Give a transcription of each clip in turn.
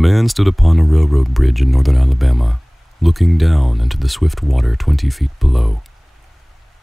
man stood upon a railroad bridge in northern Alabama, looking down into the swift water twenty feet below.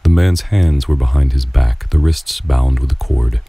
The man's hands were behind his back, the wrists bound with a cord.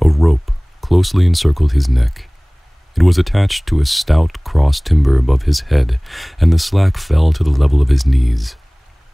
A rope closely encircled his neck. It was attached to a stout cross timber above his head, and the slack fell to the level of his knees.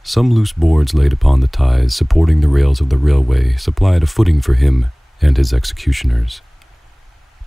Some loose boards laid upon the ties supporting the rails of the railway supplied a footing for him and his executioners.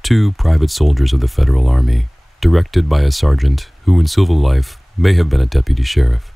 Two private soldiers of the Federal Army, directed by a sergeant who in civil life may have been a deputy sheriff.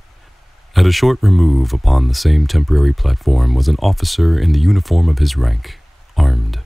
At a short remove upon the same temporary platform was an officer in the uniform of his rank, armed.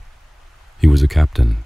He was a captain.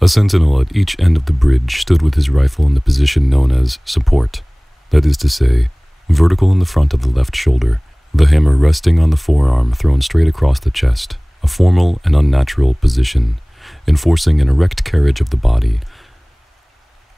A sentinel at each end of the bridge stood with his rifle in the position known as support, that is to say, vertical in the front of the left shoulder, the hammer resting on the forearm thrown straight across the chest, a formal and unnatural position, enforcing an erect carriage of the body.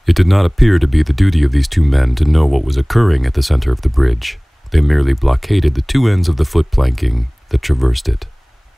It did not appear to be the duty of these two men to know what was occurring at the center of the bridge. They merely blockaded the two ends of the foot planking that traversed it.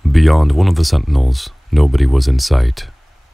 Beyond one of the sentinels, nobody was in sight.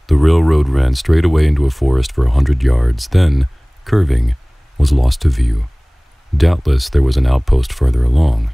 The railroad ran straight away into a forest for a hundred yards, then, curving, was lost to view. Doubtless there was an outpost further along.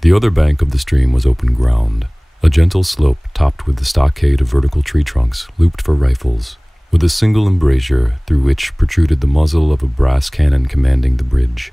The other bank of the stream was open ground, a gentle slope topped with a stockade of vertical tree trunks looped for rifles, with a single embrasure through which protruded the muzzle of a brass cannon commanding the bridge.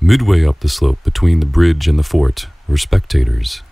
Midway up the slope between the bridge and the fort were spectators,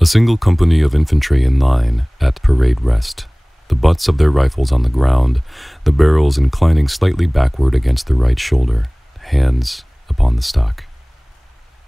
a single company of infantry in line at parade rest, the butts of their rifles on the ground, the barrels inclining slightly backward against the right shoulder, hands upon the stock.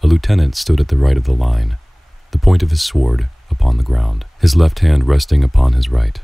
A lieutenant stood at the right of the line, the point of his sword upon the ground, his left hand resting upon his right.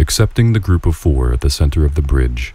Excepting the group of four at the center of the bridge,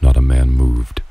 not a man moved.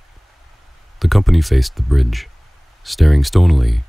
The company faced the bridge, staring stonily,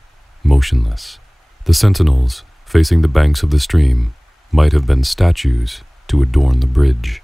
motionless. The sentinels, facing the banks of the stream, might have been statues to adorn the bridge.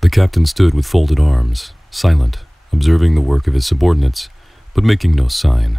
The captain stood with folded arms, silent, observing the work of his subordinates, but making no sign.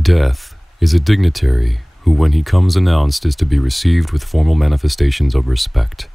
Death is a dignitary who, when he comes announced, is to be received with formal manifestations of respect,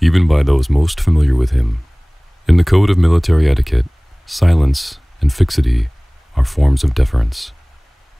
even by those most familiar with him. In the code of military etiquette, silence and fixity are forms of deference.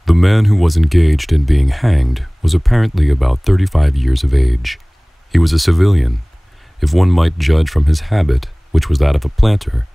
The man who was engaged in being hanged was apparently about 35 years of age. He was a civilian, if one might judge from his habit, which was that of a planter.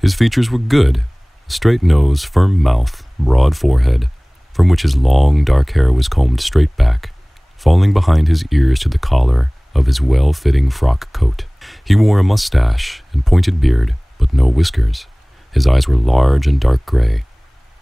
His features were good straight nose, firm mouth, broad forehead, from which his long dark hair was combed straight back, falling behind his ears to the collar of his well fitting frock coat. He wore a mustache and pointed beard, but no whiskers. His eyes were large and dark gray.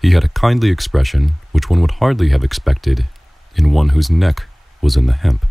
He had a kindly expression which one would hardly have expected in one whose neck was in the hemp.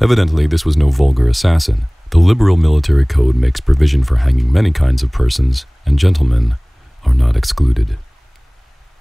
Evidently, this was no vulgar assassin. The liberal military code makes provision for hanging many kinds of persons, and gentlemen are not excluded.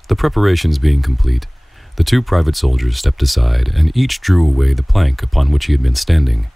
The preparations being complete, the two private soldiers stepped aside and each drew away the plank upon which he had been standing.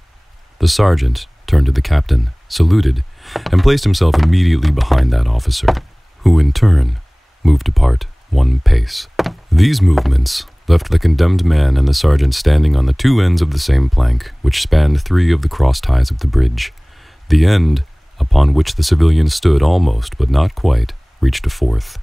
The sergeant turned to the captain, saluted, and placed himself immediately behind that officer, who in turn moved apart one pace. These movements left the condemned man and the sergeant standing on the two ends of the same plank, which spanned three of the cross ties of the bridge. The end, upon which the civilian stood almost, but not quite, reached a fourth.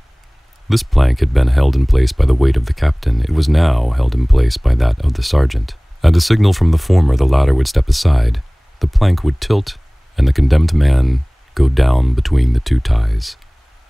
This plank had been held in place by the weight of the captain. It was now held in place by that of the sergeant. At a signal from the former, the latter would step aside. The plank would tilt, and the condemned man go down between the two ties.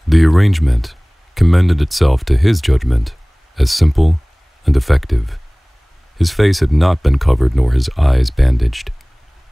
The arrangement commended itself to his judgment as simple and effective. His face had not been covered nor his eyes bandaged.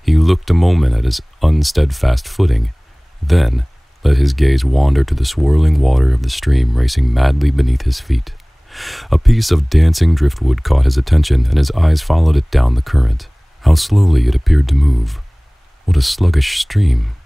He looked a moment at his unsteadfast footing, then let his gaze wander to the swirling water of the stream racing madly beneath his feet. A piece of dancing driftwood caught his attention, and his eyes followed it down the current. How slowly it appeared to move. What a sluggish stream.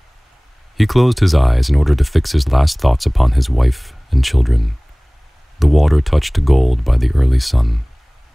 He closed his eyes in order to fix his last thoughts upon his wife and children. The water touched to gold by the early sun.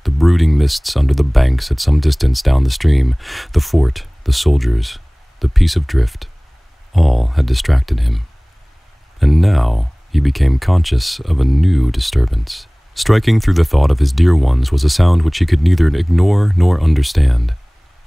The brooding mists under the banks at some distance down the stream, the fort, the soldiers, the piece of drift, all had distracted him and now he became conscious of a new disturbance. Striking through the thought of his dear ones was a sound which he could neither ignore nor understand.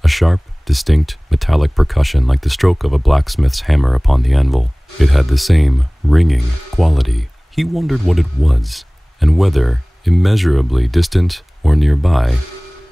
A sharp, distinct, metallic percussion like the stroke of a blacksmith's hammer upon the anvil. It had the same ringing quality. He wondered what it was, and whether, immeasurably distant or nearby,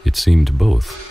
it seemed both.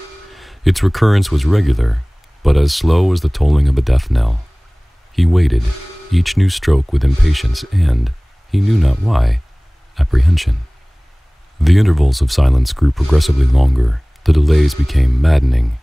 Its recurrence was regular, but as slow as the tolling of a death knell. He waited, each new stroke with impatience and, he knew not why, apprehension. The intervals of silence grew progressively longer, the delays became maddening.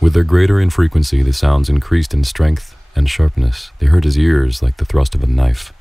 With their greater infrequency, the sounds increased in strength and sharpness. They hurt his ears like the thrust of a knife.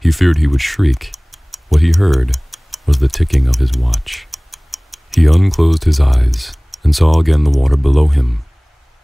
He feared he would shriek. What he heard was the ticking of his watch. He unclosed his eyes and saw again the water below him.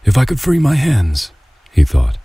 If I could free my hands, he thought,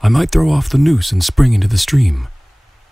I might throw off the noose and spring into the stream.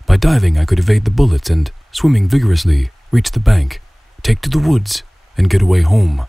By diving, I could evade the bullets and, swimming vigorously, reach the bank, take to the woods, and get away home.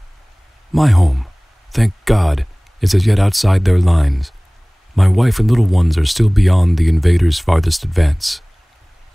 My home, thank God, is as yet outside their lines. My wife and little ones are still beyond the invaders' farthest advance.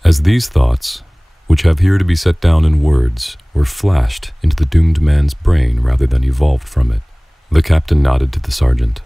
As these thoughts, which have here to be set down in words, were flashed into the doomed man's brain rather than evolved from it, the captain nodded to the sergeant.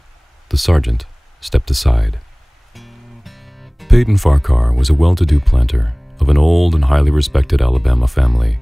The sergeant stepped aside. Peyton Farquhar was a well-to-do planter of an old and highly respected Alabama family.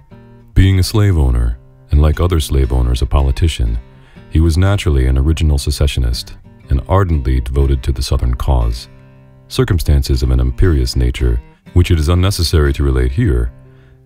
Being a slave owner, and like other slave owners a politician, he was naturally an original secessionist and ardently devoted to the Southern cause. Circumstances of an imperious nature, which it is unnecessary to relate here,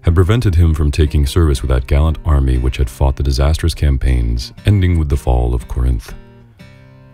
had prevented him from taking service with that gallant army which had fought the disastrous campaigns ending with the fall of Corinth.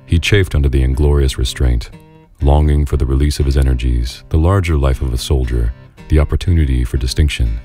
He chafed under the inglorious restraint, longing for the release of his energies, the larger life of a soldier, the opportunity for distinction.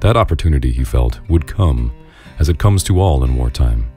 That opportunity, he felt, would come, as it comes to all in wartime.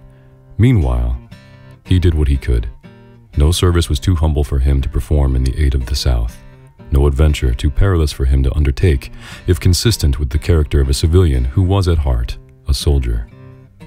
Meanwhile, he did what he could. No service was too humble for him to perform in the aid of the South no adventure too perilous for him to undertake if consistent with the character of a civilian who was at heart a soldier,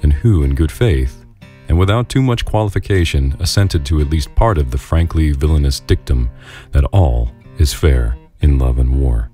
and who, in good faith, and without too much qualification, assented to at least part of the frankly villainous dictum that all is fair in love and war.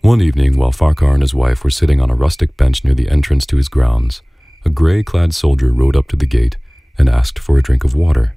One evening, while Farquhar and his wife were sitting on a rustic bench near the entrance to his grounds, a gray clad soldier rode up to the gate and asked for a drink of water.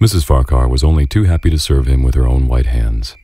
Mrs. Farquhar was only too happy to serve him with her own white hands.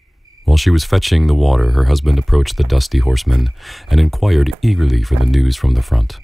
While she was fetching the water, her husband approached the dusty horseman and inquired eagerly for the news from the front.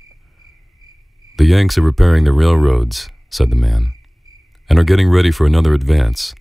The Yanks are repairing the railroads, said the man, and are getting ready for another advance.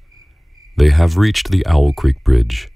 They have reached the Owl Creek Bridge,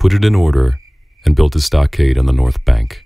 put it in order, and built a stockade on the north bank.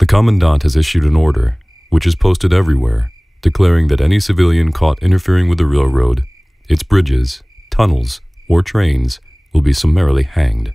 The Commandant has issued an order, which is posted everywhere, declaring that any civilian caught interfering with the railroad, its bridges, tunnels, or trains will be summarily hanged.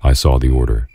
I saw the order.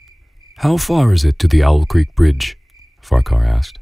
How far is it to the Owl Creek Bridge? Farquhar asked.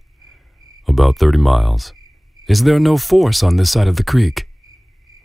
About thirty miles. Is there no force on this side of the creek?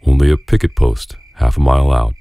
Only a picket post, half a mile out,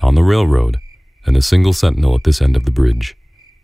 on the railroad, and a single sentinel at this end of the bridge.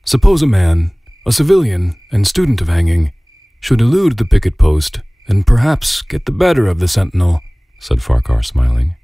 Suppose a man, a civilian and student of hanging, should elude the picket post and perhaps get the better of the sentinel, said Farquhar, smiling.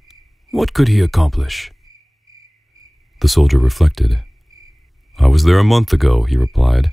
What could he accomplish? The soldier reflected. I was there a month ago, he replied.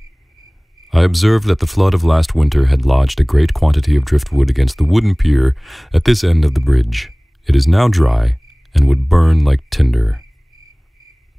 I observed that the flood of last winter had lodged a great quantity of driftwood against the wooden pier at this end of the bridge. It is now dry and would burn like tinder.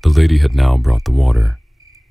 The lady had now brought the water,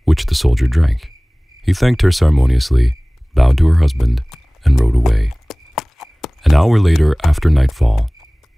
which the soldier drank. He thanked her ceremoniously, bowed to her husband, and rode away. An hour later, after nightfall,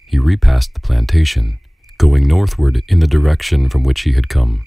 he repassed the plantation going northward in the direction from which he had come.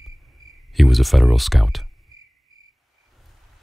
He was a Federal scout.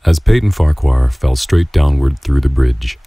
As Peyton Farquhar fell straight downward through the bridge,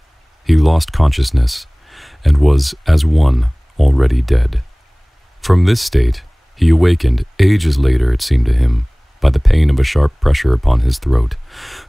he lost consciousness and was as one already dead. From this state, he awakened ages later, it seemed to him, by the pain of a sharp pressure upon his throat,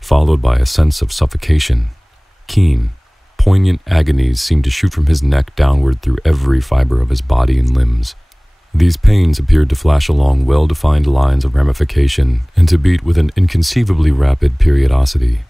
followed by a sense of suffocation. Keen, poignant agonies seemed to shoot from his neck downward through every fiber of his body and limbs. These pains appeared to flash along well defined lines of ramification and to beat with an inconceivably rapid periodicity.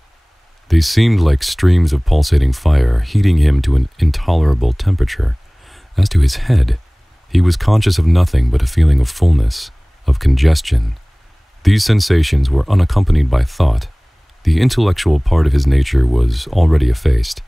They seemed like streams of pulsating fire, heating him to an intolerable temperature. As to his head, he was conscious of nothing but a feeling of fullness, of congestion. These sensations were unaccompanied by thought. The intellectual part of his nature was already effaced.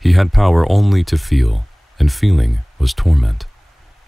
He had power only to feel, and feeling was torment.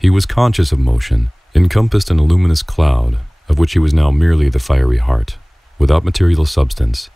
He was conscious of motion, encompassed in a luminous cloud, of which he was now merely the fiery heart, without material substance,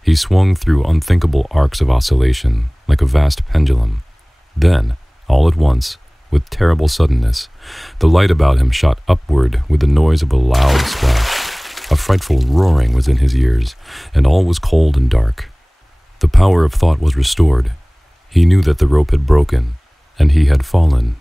he swung through unthinkable arcs of oscillation, like a vast pendulum. Then, all at once, with terrible suddenness, the light about him shot upward with the noise of a loud splash. A frightful roaring was in his ears, and all was cold and dark. The power of thought was restored. He knew that the rope had broken, and he had fallen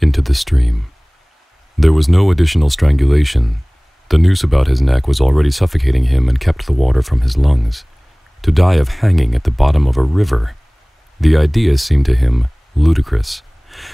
into the stream. There was no additional strangulation. The noose about his neck was already suffocating him and kept the water from his lungs to die of hanging at the bottom of a river. The idea seemed to him ludicrous.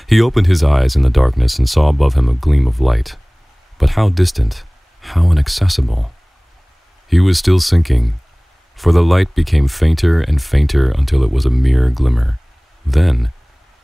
He opened his eyes in the darkness and saw above him a gleam of light. But how distant, how inaccessible. He was still sinking, for the light became fainter and fainter until it was a mere glimmer. Then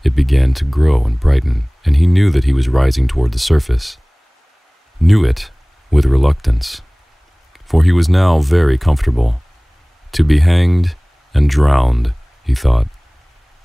it began to grow and brighten, and he knew that he was rising toward the surface. Knew it with reluctance, for he was now very comfortable. To be hanged and drowned, he thought.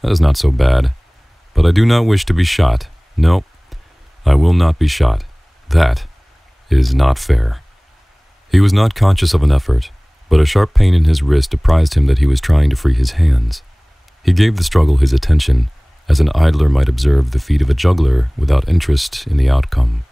That is not so bad. But I do not wish to be shot. No, I will not be shot. That is not fair. He was not conscious of an effort, but a sharp pain in his wrist apprised him that he was trying to free his hands. He gave the struggle his attention, as an idler might observe the feat of a juggler without interest in the outcome.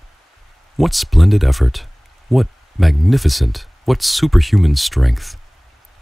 What splendid effort! What magnificent, what superhuman strength!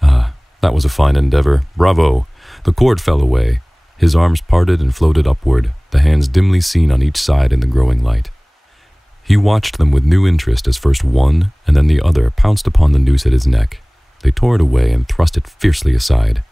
Ah, that was a fine endeavor. Bravo! The cord fell away. His arms parted and floated upward, the hands dimly seen on each side in the growing light. He watched them with new interest as first one and then the other pounced upon the noose at his neck. They tore it away and thrust it fiercely aside,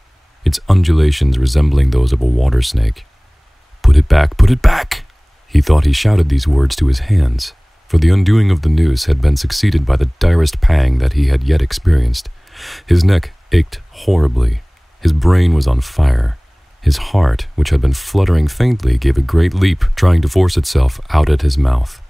its undulations resembling those of a water snake. Put it back, put it back! He thought he shouted these words to his hands, for the undoing of the noose had been succeeded by the direst pang that he had yet experienced. His neck ached horribly. His brain was on fire. His heart, which had been fluttering faintly, gave a great leap, trying to force itself out at his mouth.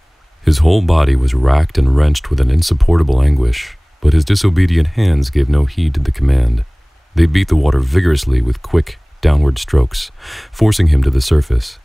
His whole body was racked and wrenched with an insupportable anguish, but his disobedient hands gave no heed to the command. They beat the water vigorously with quick, downward strokes, forcing him to the surface.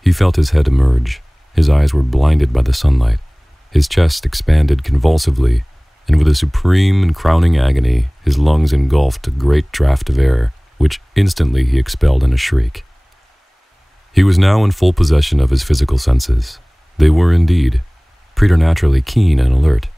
He felt his head emerge. His eyes were blinded by the sunlight. His chest expanded convulsively, and with a supreme and crowning agony, his lungs engulfed a great draught of air, which instantly he expelled in a shriek. He was now in full possession of his physical senses. They were indeed preternaturally keen and alert.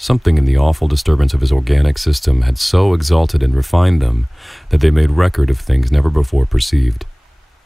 Something in the awful disturbance of his organic system had so exalted and refined them that they made record of things never before perceived.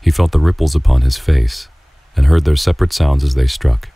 He felt the ripples upon his face and heard their separate sounds as they struck.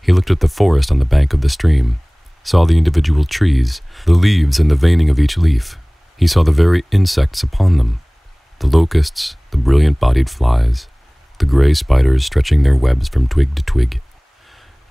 He looked at the forest on the bank of the stream saw the individual trees, the leaves and the veining of each leaf. He saw the very insects upon them, the locusts, the brilliant bodied flies, the gray spiders stretching their webs from twig to twig.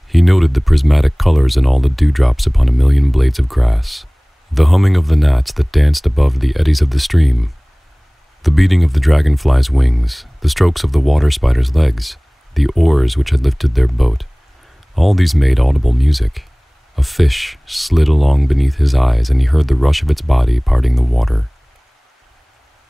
He noted the prismatic colors in all the dewdrops upon a million blades of grass, the humming of the gnats that danced above the eddies of the stream, the beating of the dragonfly's wings, the strokes of the water spider's legs, the oars which had lifted their boat. All these made audible music. A fish slid along beneath his eyes, and he heard the rush of its body parting the water.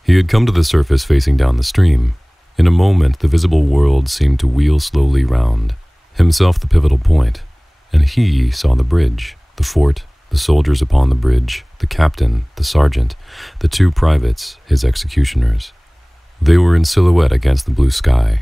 He had come to the surface facing down the stream. In a moment, the visible world seemed to wheel slowly round, himself the pivotal point, and he saw the bridge, the fort, the soldiers upon the bridge, the captain, the sergeant, the two privates, his executioners. They were in silhouette against the blue sky.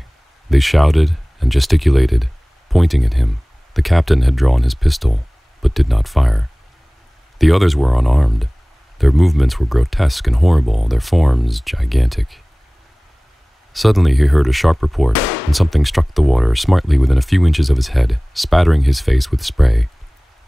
They shouted and gesticulated, pointing at him. The captain had drawn his pistol but did not fire. The others were unarmed. Their movements were grotesque and horrible, their forms gigantic. Suddenly he heard a sharp report, and something struck the water smartly within a few inches of his head, spattering his face with spray.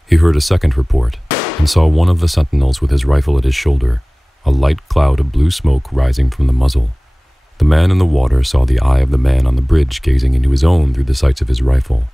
He heard a second report, and saw one of the sentinels with his rifle at his shoulder, a light cloud of blue smoke rising from the muzzle. The man in the water saw the eye of the man on the bridge gazing into his own through the sights of his rifle.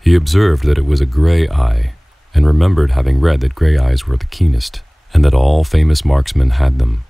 He observed that it was a gray eye, and remembered having read that gray eyes were the keenest, and that all famous marksmen had them.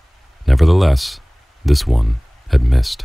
Nevertheless, this one had missed.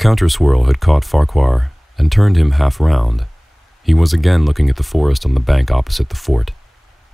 Counter swirl had caught Farquhar and turned him half round. He was again looking at the forest on the bank opposite the fort.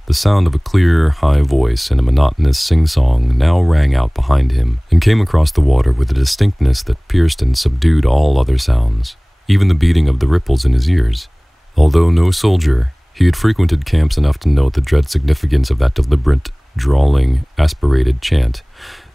The sound of a clear, high voice in a monotonous sing-song now rang out behind him and came across the water with a distinctness that pierced and subdued all other sounds, even the beating of the ripples in his ears. Although no soldier, He had frequented camps enough to note the dread significance of that deliberate, drawling, aspirated chant.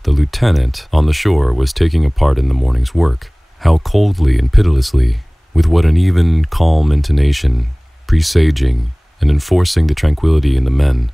The lieutenant on the shore was taking a part in the morning's work. How coldly and pitilessly, with what an even, calm intonation, presaging and enforcing the tranquility in the men,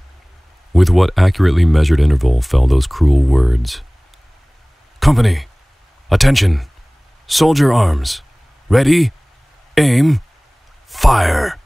with what accurately measured interval fell those cruel words. Company, attention, soldier arms, ready, aim, fire.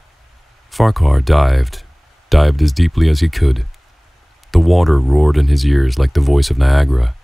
Farquhar dived, dived as deeply as he could. The water roared in his ears like the voice of Niagara,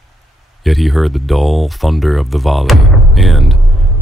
yet he heard the dull thunder of the volley and,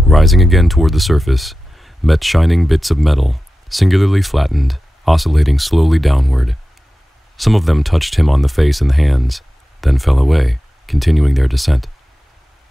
rising again toward the surface, met shining bits of metal, singularly flattened, oscillating slowly downward. Some of them touched him on the face and the hands, then fell away, continuing their descent.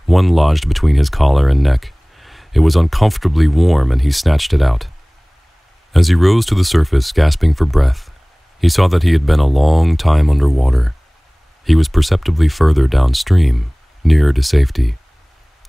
One lodged between his collar and neck. It was uncomfortably warm, and he snatched it out. As he rose to the surface, gasping for breath, he saw that he had been a long time under water. He was perceptibly further downstream, nearer to safety.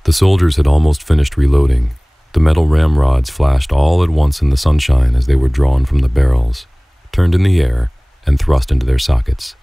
The soldiers had almost finished reloading. The metal ramrods flashed all at once in the sunshine as they were drawn from the barrels, turned in the air, and thrust into their sockets.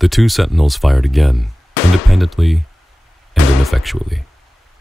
The two sentinels fired again, independently and ineffectually.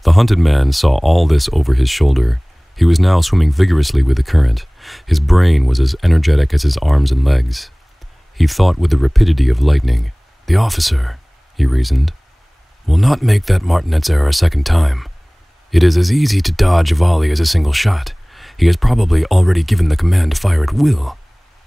The hunted man saw all this over his shoulder. He was now swimming vigorously with the current. His brain was as energetic as his arms and legs. He thought with the rapidity of lightning. The officer, he reasoned, will not make that martinet's error a second time. It is as easy to dodge a volley as a single shot. He has probably already given the command to fire at will.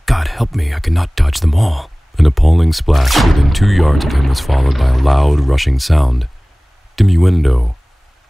God help me, I cannot dodge them all. An appalling splash within two yards of him was followed by a loud, rushing sound. Diminuendo,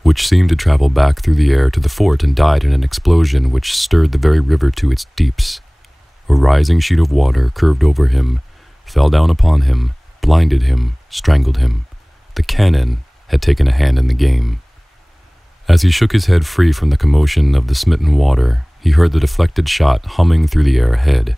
which seemed to travel back through the air to the fort and died in an explosion which stirred the very river to its deeps. A rising sheet of water curved over him, fell down upon him, blinded him, strangled him. The cannon had taken a hand in the game. As he shook his head free from the commotion of the smitten water, he heard the deflected shot humming through the air ahead,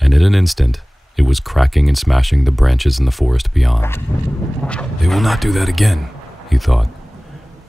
and in an instant it was cracking and smashing the branches in the forest beyond. They will not do that again, he thought.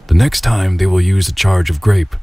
The next time they will use a charge of grape.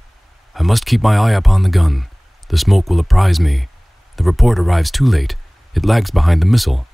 I must keep my eye upon the gun. The smoke will apprise me. The report arrives too late. It lags behind the missile.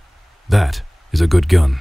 That is a good gun.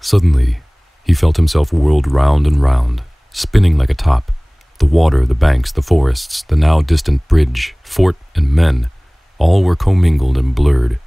Suddenly, he felt himself whirled round and round, spinning like a top. The water, the banks, the forests, the now distant bridge, fort, and men, all were commingled and blurred.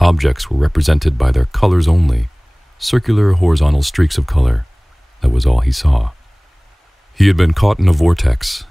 Objects were represented by their colors only, circular horizontal streaks of color. That was all he saw. He had been caught in a vortex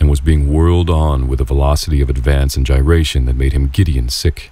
and was being whirled on with a velocity of advance and gyration that made him giddy and sick.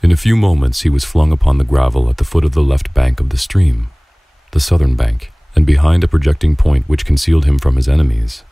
In a few moments, he was flung upon the gravel at the foot of the left bank of the stream, the southern bank, and behind a projecting point which concealed him from his enemies.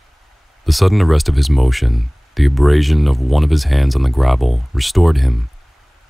The sudden arrest of his motion, the abrasion of one of his hands on the gravel, restored him,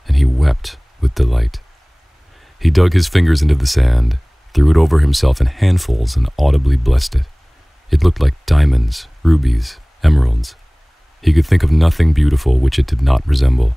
and he wept with delight. He dug his fingers into the sand, threw it over himself in handfuls, and audibly blessed it. It looked like diamonds, rubies, emeralds. He could think of nothing beautiful which it did not resemble.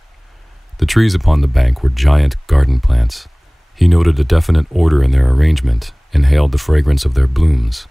The trees upon the bank were giant garden plants. He noted a definite order in their arrangement, inhaled the fragrance of their blooms.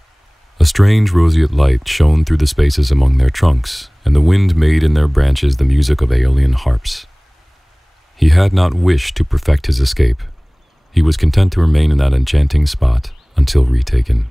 A strange roseate light shone through the spaces among their trunks, and the wind made in their branches the music of aeolian harps. He had not wished to perfect his escape. He was content to remain in that enchanting spot until retaken.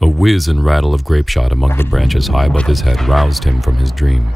A whiz and rattle of grape shot among the branches high above his head roused him from his dream.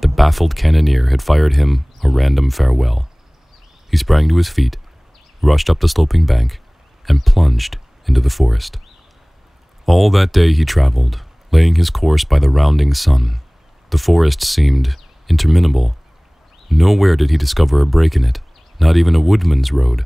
The baffled cannoneer had fired him random farewell. He sprang to his feet, rushed up the sloping bank, and plunged into the forest. All that day he traveled, laying his course by the rounding sun. The forest seemed interminable. Nowhere did he discover a break in it, not even a woodman's road.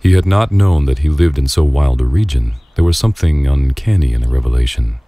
He had not known that he lived in so wild a region. There was something uncanny in the revelation.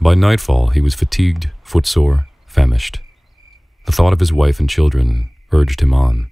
By nightfall, he was fatigued, footsore, famished. The thought of his wife and children urged him on.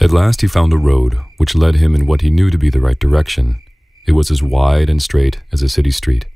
At last he found a road which led him in what he knew to be the right direction. It was as wide and straight as a city street,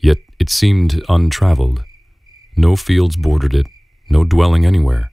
yet it seemed untraveled. No fields bordered it, no dwelling anywhere.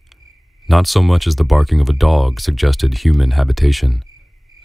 Not so much as the barking of a dog suggested human habitation.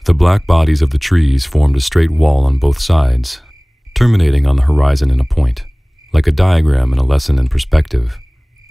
The black bodies of the trees formed a straight wall on both sides, terminating on the horizon in a point, like a diagram in a lesson in perspective.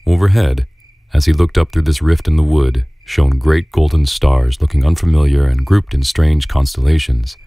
Overhead, As he looked up through this rift in the wood, shone great golden stars looking unfamiliar and grouped in strange constellations.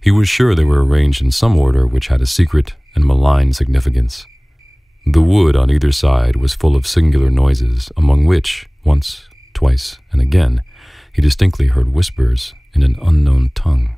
He was sure they were arranged in some order which had a secret and malign significance. The wood on either side was full of singular noises, among which, once, twice, and again, he distinctly heard whispers in an unknown tongue.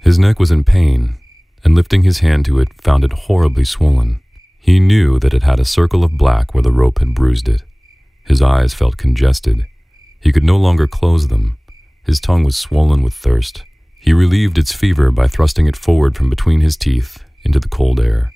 His neck was in pain, and lifting his hand to it, found it horribly swollen. He knew that it had a circle of black where the rope had bruised it. His eyes felt congested. He could no longer close them. His tongue was swollen with thirst. He relieved its fever by thrusting it forward from between his teeth into the cold air.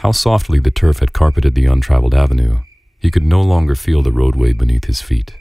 How softly the turf had carpeted the untraveled avenue. He could no longer feel the roadway beneath his feet.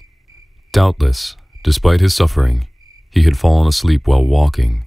Doubtless, despite his suffering, he had fallen asleep while walking,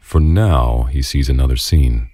for now he sees another scene.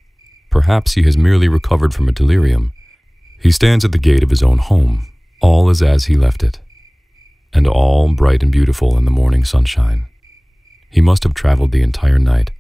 Perhaps he has merely recovered from a delirium. He stands at the gate of his own home. All is as he left it, and all bright and beautiful in the morning sunshine. He must have traveled the entire night.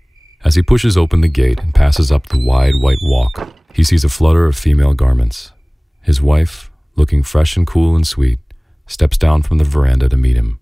As he pushes open the gate and passes up the wide white walk, he sees a flutter of female garments. His wife, looking fresh and cool and sweet, steps down from the veranda to meet him.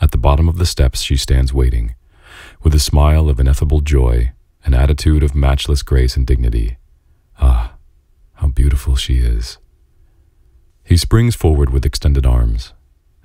At the bottom of the steps she stands waiting, with a smile of ineffable joy, an attitude of matchless grace and dignity. Ah, how beautiful she is. He springs forward with extended arms.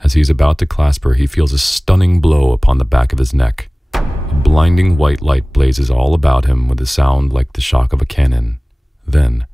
As he is about to clasp her, he feels a stunning blow upon the back of his neck. A blinding white light blazes all about him with a sound like the shock of a cannon. Then,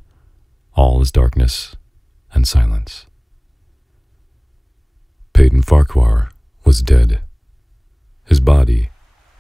all is darkness and silence. Peyton Farquhar was dead. His body,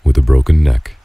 with a broken neck,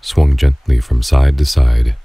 swung gently from side to side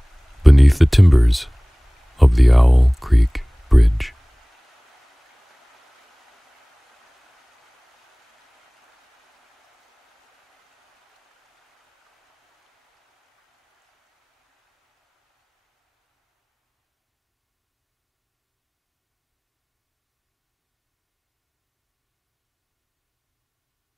beneath the timbers of the Owl Creek Bridge.